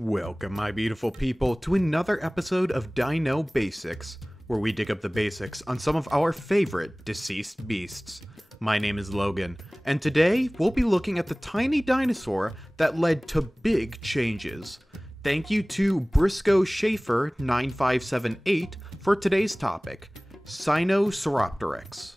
Welcome, my beautiful people, to another episode of Dino Basics, where we dig up the basics on some of our favorite deceased beasts. My name is Logan, and today we'll be looking at the tiny dinosaur that led to big changes. Thank you to Briscoe Schaefer 9578 for today's topic Sinosauropteryx.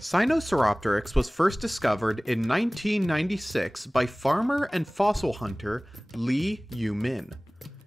Sinosauropteryx was first discovered in 1996 by farmer and fossil hunter Li Yumin.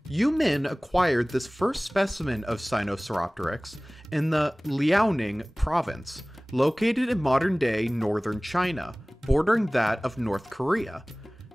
Yumin acquired this first specimen of Sinosauropteryx in the Liaoning province, located in modern day northern China, bordering that of North Korea.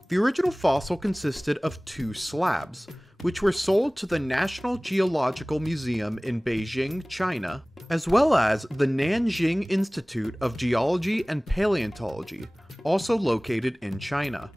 The original fossil consisted of two slabs, which were sold to the National Geological Museum in Beijing, China, as well as the Nanjing Institute of Geology and Paleontology, also located in China.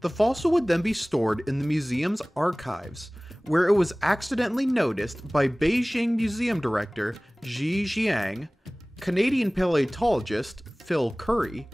The fossil would then be stored in the museum's archives, where it was accidentally noticed by Beijing Museum Director Ji Qiang, Canadian paleontologist Phil Currie,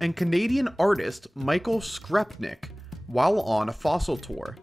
and Canadian artist Michael Skrepnik while on a fossil tour.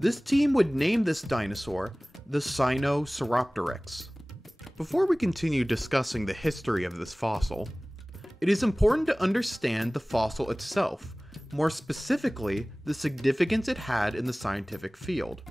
This team would name this dinosaur the Sinosauropteryx. Before we continue discussing the history of this fossil, it is important to understand the fossil itself, more specifically, the significance it had in the scientific field.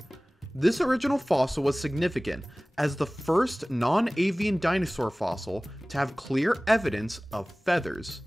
This original fossil was significant as the first non avian dinosaur fossil to have clear evidence of feathers.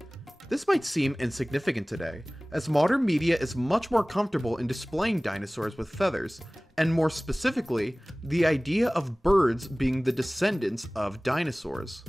This might seem insignificant today, as modern media is much more comfortable in displaying dinosaurs with feathers, and more specifically, the idea of birds being the descendants of dinosaurs.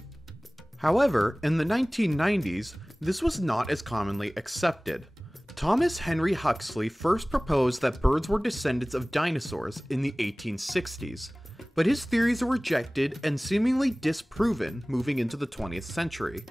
However, in the 1990s, this was not as commonly accepted. Thomas Henry Huxley first proposed that birds were descendants of dinosaurs in the 1860s, but his theories were rejected and seemingly disproven moving into the 20th century.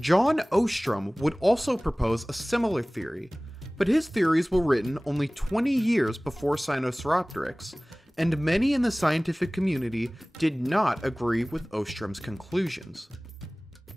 John Ostrom would also propose a similar theory, but his theories were written only 20 years before Sinosauropteryx, and many in the scientific community did not agree with Ostrom's conclusions.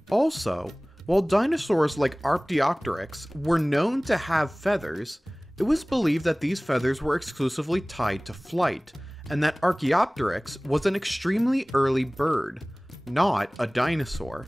Also, while dinosaurs like Archaeopteryx were known to have feathers, it was believed that these feathers were exclusively tied to flight, and that Archaeopteryx was an extremely early bird, not a dinosaur.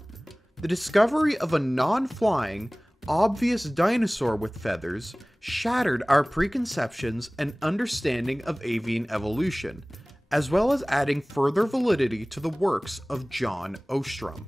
The discovery of a non flying, obvious dinosaur with feathers shattered our preconceptions and understanding of avian evolution, as well as adding further validity to the works of John Ostrom.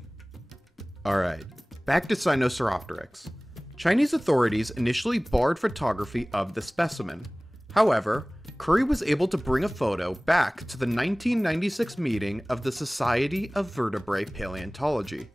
Alright, back to Sinosauropteryx. Chinese authorities initially barred photography of the specimen. However, Currie was able to bring a photo back to the 1996 meeting of the Society of Vertebrate Paleontology.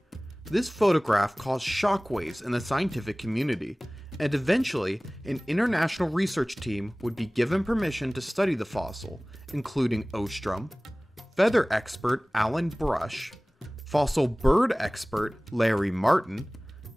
This photograph caused shockwaves in the scientific community, and eventually, an international research team would be given permission to study the fossil, including Ostrom, feather expert Alan Brush, fossil bird expert Larry Martin,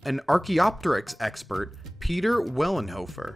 and Archaeopteryx expert Peter Wellnhofer.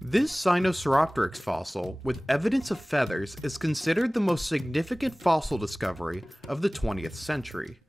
This Sinosauropteryx fossil, with evidence of feathers, is considered the most significant fossil discovery of the 20th century.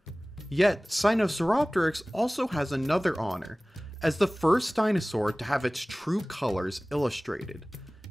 Yet, Sinosauropteryx also has another honor, as the first dinosaur to have its true colors illustrated.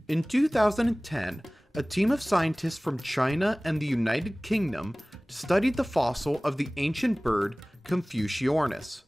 In 2010, a team of scientists from China and the United Kingdom studied the fossil of the ancient bird Confuciusornis.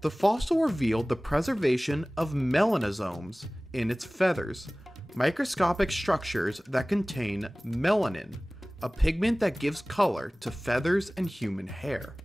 The fossil revealed the preservation of melanosomes in its feathers, microscopic structures that contain melanin, a pigment that gives color to feathers and human hair.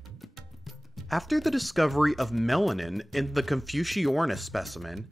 After the discovery of melanin in the Confuciusornis specimen,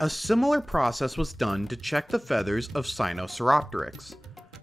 a similar process was done to check the feathers of Sinosauropteryx.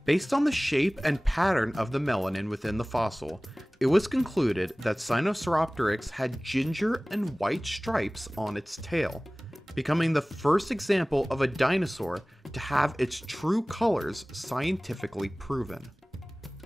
Based on the shape and pattern of the melanin within the fossil, it was concluded that Sinosauropteryx had ginger and white stripes on its tail, becoming the first example of a dinosaur to have its true colors scientifically proven.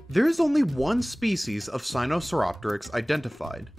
There is only one species of Sinosauropteryx identified,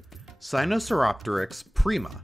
Sinosauropteryx prima.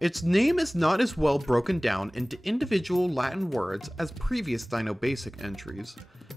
Its name is not as well broken down into individual Latin words as previous Dinobasic entries,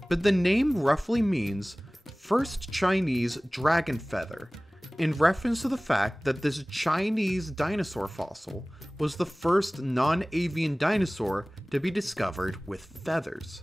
but the name roughly means first Chinese dragon feather, in reference to the fact that this Chinese dinosaur fossil was the first non avian dinosaur to be discovered with feathers.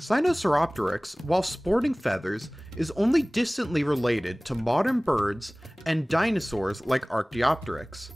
Sinosauropteryx, while sporting feathers, is only distantly related to modern birds and dinosaurs like Archaeopteryx.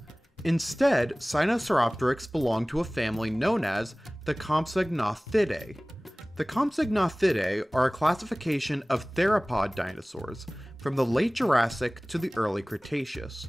Instead, Sinosauropteryx belong to a family known as the Compsognathidae. The Compsognathidae are a classification of theropod dinosaurs from the late Jurassic to the early Cretaceous.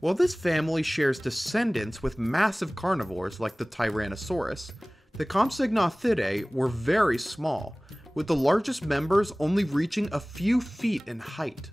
While this family shares descendants with massive carnivores like the Tyrannosaurus, the Compsognathidae were very small, with the largest members only reaching a few feet in height.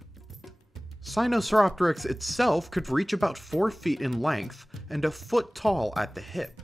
Sinosauropteryx itself could reach about 4 feet in length and a foot tall at the hip.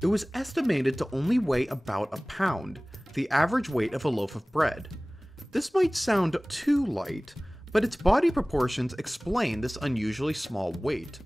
It was estimated to only weigh about a pound, the average weight of a loaf of bread. This might sound too light, but its body proportions explain this unusually small weight.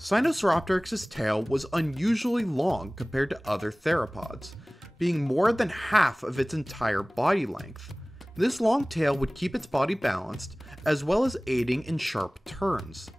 Sinosauropteryx's tail was unusually long compared to other theropods, being more than half of its entire body length. This long tail would keep its body balanced, as well as aiding in sharp turns.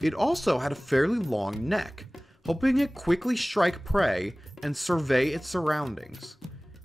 It also had a fairly long neck, helping it quickly strike prey and survey its surroundings.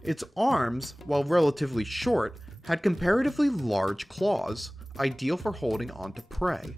Its arms, while relatively short, had comparatively large claws, ideal for holding onto prey.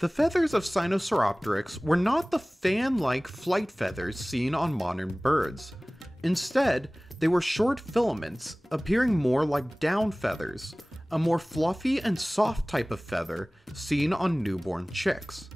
The feathers of Sinosauropteryx were not the fan-like flight feathers seen on modern birds. Instead, they were short filaments, appearing more like down feathers, a more fluffy and soft type of feather seen on newborn chicks.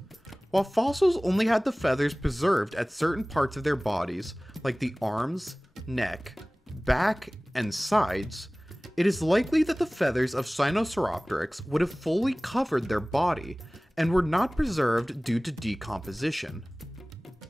While fossils only had the feathers preserved at certain parts of their bodies, like the arms, neck, back, and sides, it is likely that the feathers of Sinosauropteryx would have fully covered their body and were not preserved due to decomposition.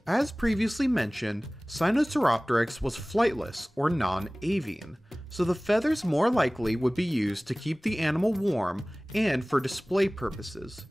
As previously mentioned, Sinosauropteryx was flightless or non-avian, so the feathers more likely would be used to keep the animal warm and for display purposes.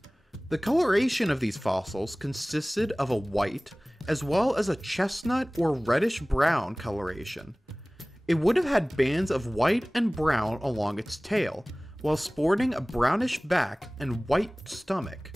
The coloration of these fossils consisted of a white, as well as a chestnut or reddish brown coloration. It would have had bands of white and brown along its tail, while sporting a brownish back and white stomach.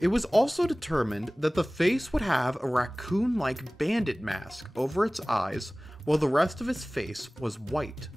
It was also determined that the face would have a raccoon like bandit mask over its eyes, while the rest of its face was white.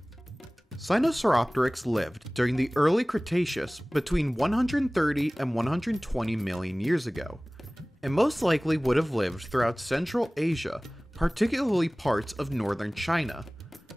Sinosauropteryx lived during the early Cretaceous between 130 and 120 million years ago, and most likely would have lived throughout Central Asia, particularly parts of northern China,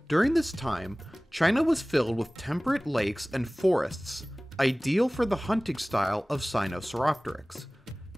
during this time, China was filled with temperate lakes and forests, ideal for the hunting style of Sinosauropteryx.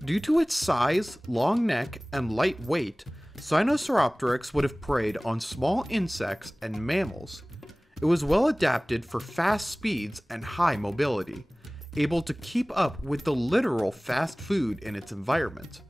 Due to its size, long neck, and light weight, Sinosauropteryx would have preyed on small insects and mammals. It was well adapted for fast speeds and high mobility, able to keep up with the literal fast food in its environment.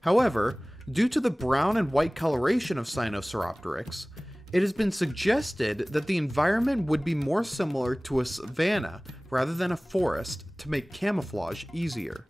However, due to the brown and white coloration of Sinosauropteryx, it has been suggested that the environment would be more similar to a savanna rather than a forest to make camouflage easier.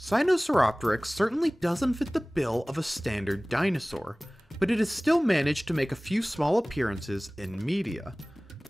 Sinosauropteryx certainly doesn't fit the bill of a standard dinosaur, but it has still managed to make a few small appearances in media.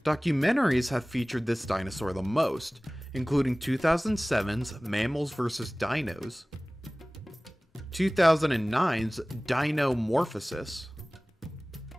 Documentaries have featured this dinosaur the most, including 2007's Mammals vs. Dinos, 2009's Dinomorphosis,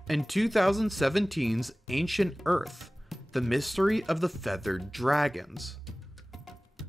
and 2017's Ancient Earth The Mystery of the Feathered Dragons.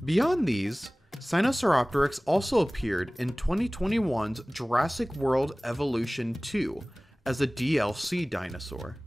Beyond these, Sinosauropteryx also appeared in 2021's Jurassic World Evolution 2 as a DLC dinosaur.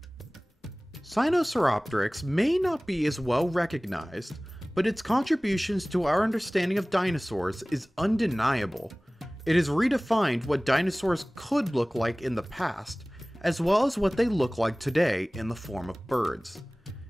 Sinosauropteryx may not be as well recognized, but its contributions to our understanding of dinosaurs is undeniable. It has redefined what dinosaurs could look like in the past as well as what they look like today in the form of birds.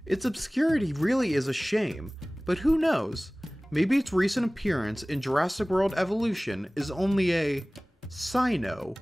Its obscurity really is a shame, but who knows? Maybe its recent appearance in Jurassic World Evolution is only a Sino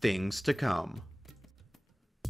things to come.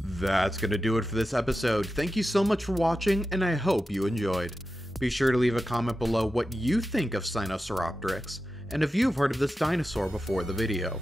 That's gonna do it for this episode. Thank you so much for watching, and I hope you enjoyed. Be sure to leave a comment below what you think of Sinosauropteryx, and if you've heard of this dinosaur before the video.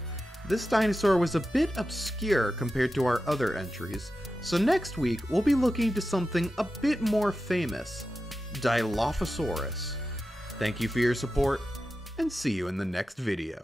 This dinosaur was a bit obscure compared to our other entries, so next week we'll be looking to something a bit more famous, Dilophosaurus. Thank you for your support, and see you in the next video.